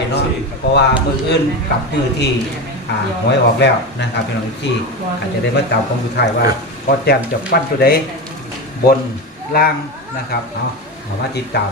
ไปเนาะเพราะว่ามืออื่นกับมือที่อ่าหวยออกแล้วนะครับพี่น้องที่อาจจะได้มาตามของสุดท้ายว่าพอแต้มจะปั้นตัวใดบนล่างนะครับเอาเอามาติดตาม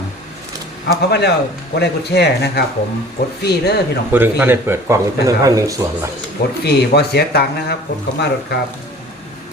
เอาเข้ามาแล้วกดไลค์กดแชร์นะครับผมกดฟรีเด้อพี่น้องผู้หนึ่งกดฟรีท่านได้เปิดกล่องผู้หนึ่งท่านหนึ่งส่วนละกดฟรีบ่เสียตังค์นะครับกดเข้ามารถครับ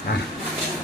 อะ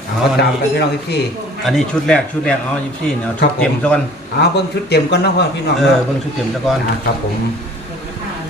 เอาตามกันพี่น้องที่อันนี้ชุดแรกชุดแรกเอายิปซี่เนี่ยเอาชุดเต็มซะก่อนเอาเบิ่งชุดเต็มก่อนเนาะพ่อพี่น้องเออเนาะเบิ่งชุดเต็มซะก่อนอ่าครับผม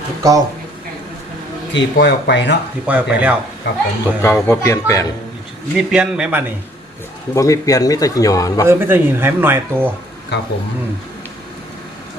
ชุดเก่าที่ปล่อยออกไปเนาะที่ปล่อยออกไปแล้วครับผมตัวเก่าบ่เปลี่ยนแปลงนี่เปลี่ยนไหมบ้านนี่บ่มีเปลี่ยนมีแต่หย่อนบ่เออไม่ต้องยินให้มันหน่อยตัวครับผมอืม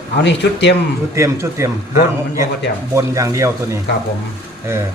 เอานี่ชุดเต็มชุดเต็มชุดเต็มบนมันยังบ่เต็มบนอย่างเดียวตัวนี้ครับผม เออ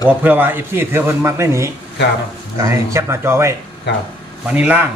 เพราะเพื่อว่าอีพี่เธอเพิ่นมักได้หนีครับก็ให้แคปหน้าจอไว้ครับวันนี้ล่าง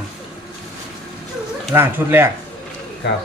ล่างชุดแรกครับ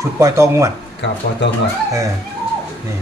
ชุดปล่อยตองวด ครับพอตัวหมดเออ นี่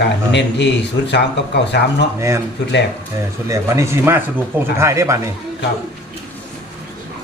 การเน้นที่03กับ93เนาะแม่นชุดแรกเออชุดแรกวันนี้สีมาสรุปโค้งสุดท้ายได้บ้านนี้ครับ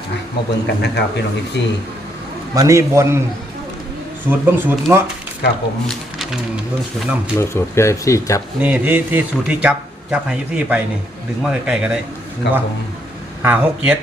อะมาเบิ่งกันนะครับพี่น้องที่วันนี้บนสูตรเบิ่งสูตรเนาะครับผมอืมเบิ่งสูตรน้ำเมืองสูตร PFC จับนี่ที่ที่สูตรที่จับจับให้ที่ไปนี่ ดึงมาใกล้ๆก็ได้ดึงครับว่าผมหาหกเกียร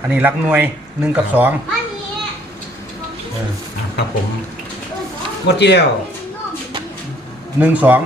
อันนี้รักหน่วยหนึ่งกับสองเออ อะครับผมงวดที่แล้ว หนึ่งสอง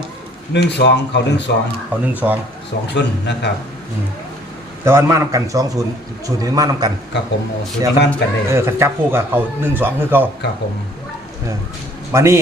12เขา12เขาหนึ่งสองสองชุนนะครับอืมแต่วันมานำกันสองศูนย์ศูนย์นี้มานำกันครับผมเอาชุดที่บ้านกันเลยเออขันจับคู่กับเขาหนึ่งสองคือเขาครับผมเออมานี่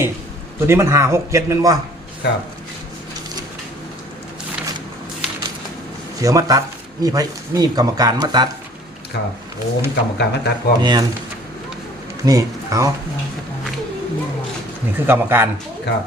ตัวนี้มันหาหกเกียรแมันบ่ครับ เสียมาตัดมีไผมีกรรมการมาตัด ครับ โอ้มีกรรมการมาตัดพร้อมเนียนนี่เอานี่คือกรรมการครับ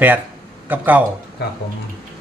แปดกับเก้าครับผม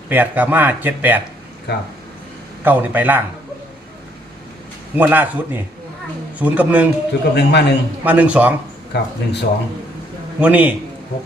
แปดกับมาเจ็ดแปดครับเก้านี่ไปล่าง งวดล่าสุดนี่ศูนย์กับหนึ่งชุดกับหนึ่งมาหนึ่งมาหนึ่งสองครับหนึ่งสองงวดนี้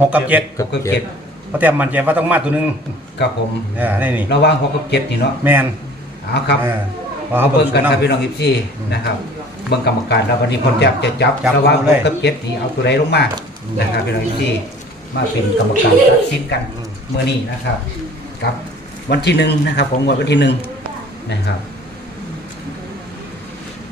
หกกับเจ็ดหกกับเจ็ดเพราะแต่มันใจว่าต้องมาตัวหนึ่งครับผมเออนี่นี่ระหว่างหกกับเจ็ดนี่เนาะแมนเอาครับเออเอาเบิ่งกันครับเพี่น้องอิฟซี่นะครับเบิ่งกรรมการแล้ววันนี้คนจับจะจับจับระหว่างคู่หเลกยกับเจ็ดนี่เอาตัวใดลงมานะครับพี่น้องอิฟซี่ มาเป็นกรรมการตัดสินกันเมื่อนี้นะครับกับวันที่หนึ่งนะครับผมงวดวันที่หนึ่งนะครับ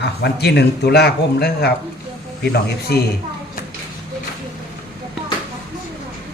อะวันที่หนึ่งตุลาคมนะครับ พี่น้องเอฟซี 的话，他看了。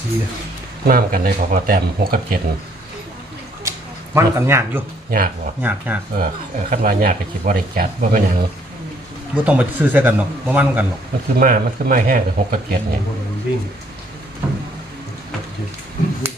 สีน้ำกันได้พอพอแต้มหกกับเจ็ดมันกันยากอยู่ยากบ่ยากยากเออเออคันว่ายากก็คิดบ่ได้จัดบ่เป็นหยังบ่ต้องไปซื้อเสื้อกันหรอกบ่มันกันหรอกมันคือมามันคือมาแห้งแต่หกกับเจ็ดเนี่ย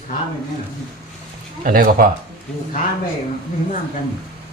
ค้าไปไหมล่ะอันนี้ก็พอกูค้าไปไม่เหมือนกัน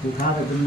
กูค้าไปเป็น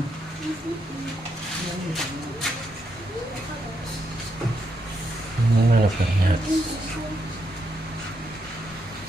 มันน่าจะเกิดยาก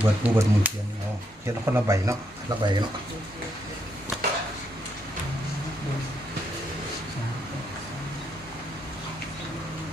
เบิดกูเบิดมือเขียนเนาะเขียนคนละใบเนาะละใบเนาะ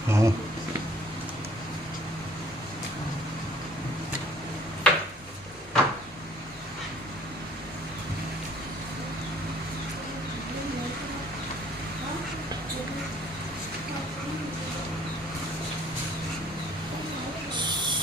เอา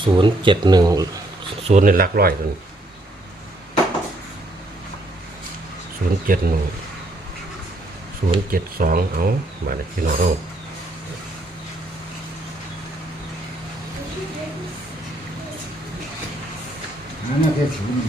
ศูนย์เจ็ดหนึ่งศูนย์ในหลักร้อยตัวนี้ศูนย์เจ็ดหนึ่งศูนย์เจ็ดสองเอามาเลยพี่น้องเอานั่นน่ะแค่ศูนย์นี่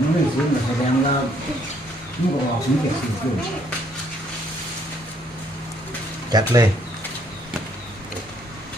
มันไม่ศูนย์แสดงว่ามันก็ออกศูนย์เจ็ดสิบอยู่จัดเลย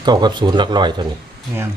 เก้ากับศูนย์หลักร้อยตัวนี้เงี้ย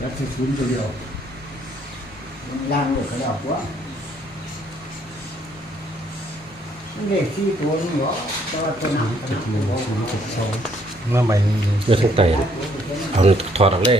ยัดใส่ศูนย์ตัวเดียวล่างโลกกระดาษวะมันเลขที่ตัวนี้เหรอแต่ว่าตัวหนังตัวหนังตัวศูนย์เจ็ดสองเมื่อใบนี้เมื่อทั้งไตเอาถอดออกเลย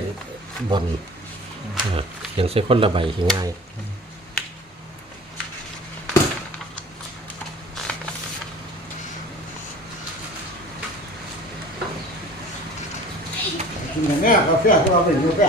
บนอ่าเขียนใส่คนละใบที่ง่าย กินอย่างนี้กาแฟก็เอาเป็นกาแฟ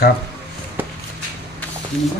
ครับ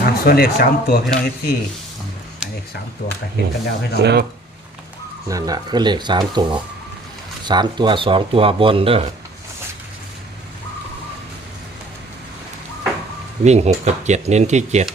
อะส่วนเลขสามตัวพี่น้องเอฟซีอันเลขสามตัวก็เห็นกันแล้วพี่น้องแล้วนั่นแหละก็เลขสามตัวสามตัวสองตัวบนเด้อวิ่งหกกับเจ็ดเน้นที่เจ็ด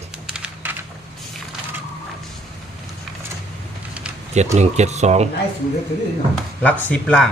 เจ็ดหนึ่งเจ็ดสองได้สูตรเลยตัวนี้เนาะลักสิบล่าง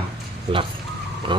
หลัก เอา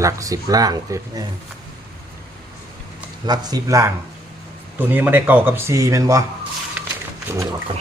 หลักสิบล่างเจ้เออลักสิบล่าง ตัวนี้ไม่ได้เก่ากับซีแม่นบ่มันออกกัน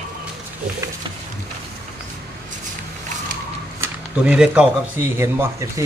ตัวนี้ได้เก่ากับซีเห็นบ่เอฟซี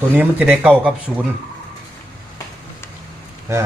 ตัวนี้มันจะได้เก่ากับศูนย์อ่า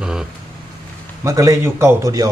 อืมมันก็เลยอยู่เก่าตัวเดียว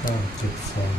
เก้าจุดสอง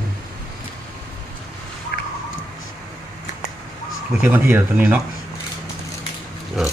ไม่เขียนวันที่แล้วตัวนี้เนาะอ่า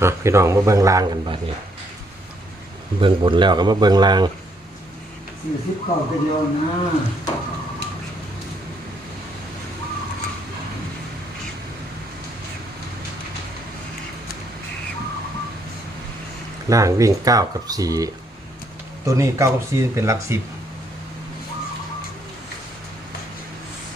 อะพี่น้องมาเบิ่งล่างกันบัดนี้เบิ่งบนแล้วก็มาเบิ่งล่างสี่สิบเก้าตัวเดียวนะล่างวิ่งเก้ากับสี่ตัวนี้เก้ากับซีเป็นหลักสิบ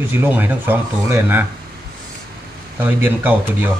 คือสิลงให้ทั้งสองตัวเลยนะแต่ว่าเดียนเก่าตัวเดียว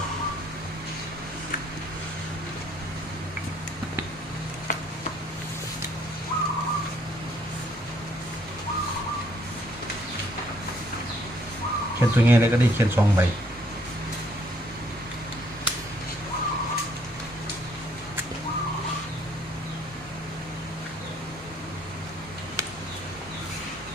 เขียนตัวไงเลยก็ได้เขียนสองใบ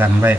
กันไว้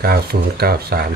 เก้าศูนย์เก้าสาม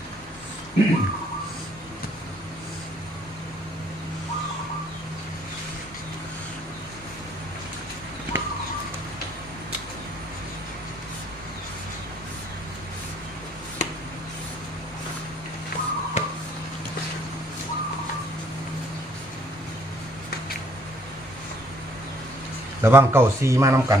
ระวังเก้าซีมาน้ำกัน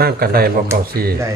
น้ำกันได้บอกเก้าสี่ได้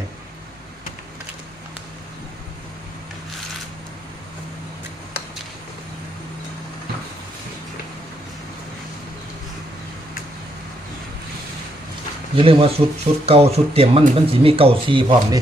อย่าลืมว่าชุดชุดเก่าชุดเต็มมันมันสิมีเก่าซีพร้อมเดิ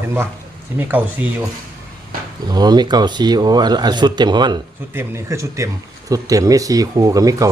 เห็นป่สิมีเก่าซีอยู่ อ๋อมีเก้าสี่โออันอันชุดเต็มของมันชุดเต็มนี่คือชุดเต็มชุดเต็มมีสี่คูกับมีเก้า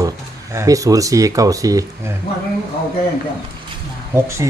อ่ามี มีศูนย์สี่เก้าสี่เออว่ามันเขาแก้งจังหกซี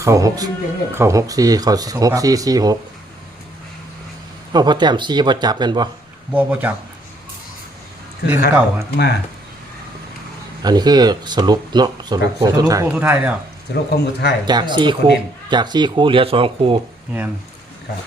เข้าหกกินเจเนี่ยเข้าหกสี่ เข้าหกสี่สี่หกเอาพอแต้มสี่พอจับเป็นบ่บอบจับ เล่นเก่าอะมาอันนี้คือสรุปเนาะสรุปโครงสสุดรุปท้ายโค้งสุดท้ายแล้วสรุปข้อมูลไทยจากสี่คู่จากสี่คู่เหลือสองคู่แม่นครับ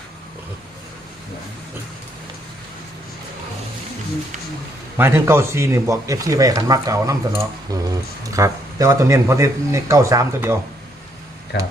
หมายถึงเก้าซีนี่บอก FC ไปขันมักเก่านํตัวเนาะอืมครับ แต่ว่าตัวเน้นเพราะนี่เก้าสามตัวเดียวครับ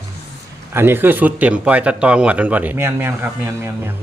อันนี้คือชุดเต็มปล่อยตะตองวดนั่นบ่นี่แม่นแม่นครับแม่นแม่นแม่น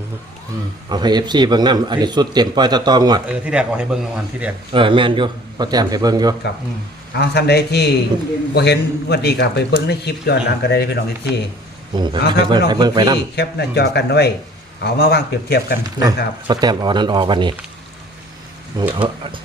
อืมเอาให้ FC เบิ่งนํอันนี้ชุดเต็มปล่อยตะตองวดเออที่แรกเอาให้เบิ่งรางวัลที่แรกเออแม่นอยู่พอแต้มไปเบิ่งอยู่ครับ อืมเอาท่านใดที่บ่เห็นวันดีกับไปเบิ่งในคลิปย้อนหลังก็ได้พี่น้องที่อืมเอาคให้รับเบิ่งพี่น้องให้เบิ่งไปนํที่แคปหน้าจอกันด้วยเอามาวางเปรียบเทียบกันนะครับพอแต้มเอาอันนั้นออกบัดนี้อืม เอา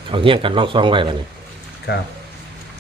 เอาเฮี้ยงกันลองซองไว้บัดนี้ครับ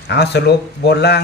เอาสรุปบนล่าง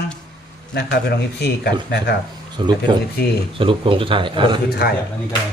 นะครับพี่น้องที่กันนะครับสรุปพี่โครน้องงที่สรุปโครงสุดท้ายอ่านสุดท้ายอันนี้ก็ได้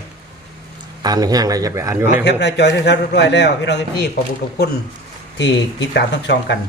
อ่านแห้งอะไรอย่าไปอ่านอยู่ในเอาแคหูปหน้าจอที่ชัดเรียบร้อยแล้วพี่น้องที่ขอบคุณขอบคุณที่ติดตามทั้งช่องกัน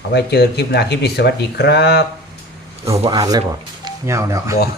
เอาไว้เจอคลิปหน้าคลิปนี้สวัสดีครับเอาบ่อ่านเลยบ่เหี่ยวแล้วบอก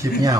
คลิปยา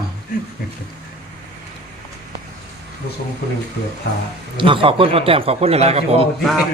มผู้ชมคนหนึ่งเกิดทาเอาขอบคุณพ่อแต้มขอบคุณหลายๆครับผม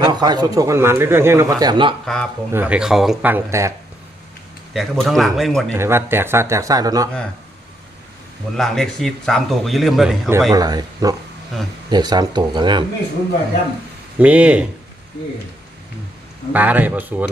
เอาขอให้สุขๆกันหมันเรื่องๆแห้งนะพ่อแต้มเนาะครับผมเออครับให้เขาปังแตกแตกทั้งบนทั้งหลังเลยงวดนี้ให้ว่าแตกซาแตกไส้แล้วเนาะอ่าบนล่างเลขซีสามตัวก็อย่าลืมด้วยนี่เอาเรียกไปว่าหลายเนาะอ่าเลขสามตัวก็งามไม่ศูนย์ว่าแชมป์มีนี่ปลาอะไรบ่ส่วน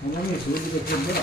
ผมว่ามีศูนย์ที่จะกินด้วย